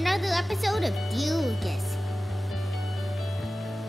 another episode of Dear Lucas.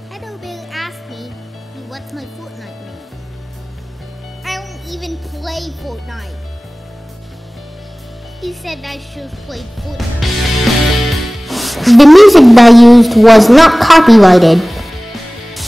Hello Bill asked me what's my Fortnite name. I don't even play Fortnite. He said I should play Fortnite. The music that I used was not copyrighted.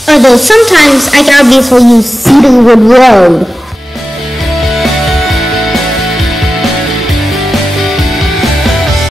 Although sometimes I can obviously use Cedarwood Road.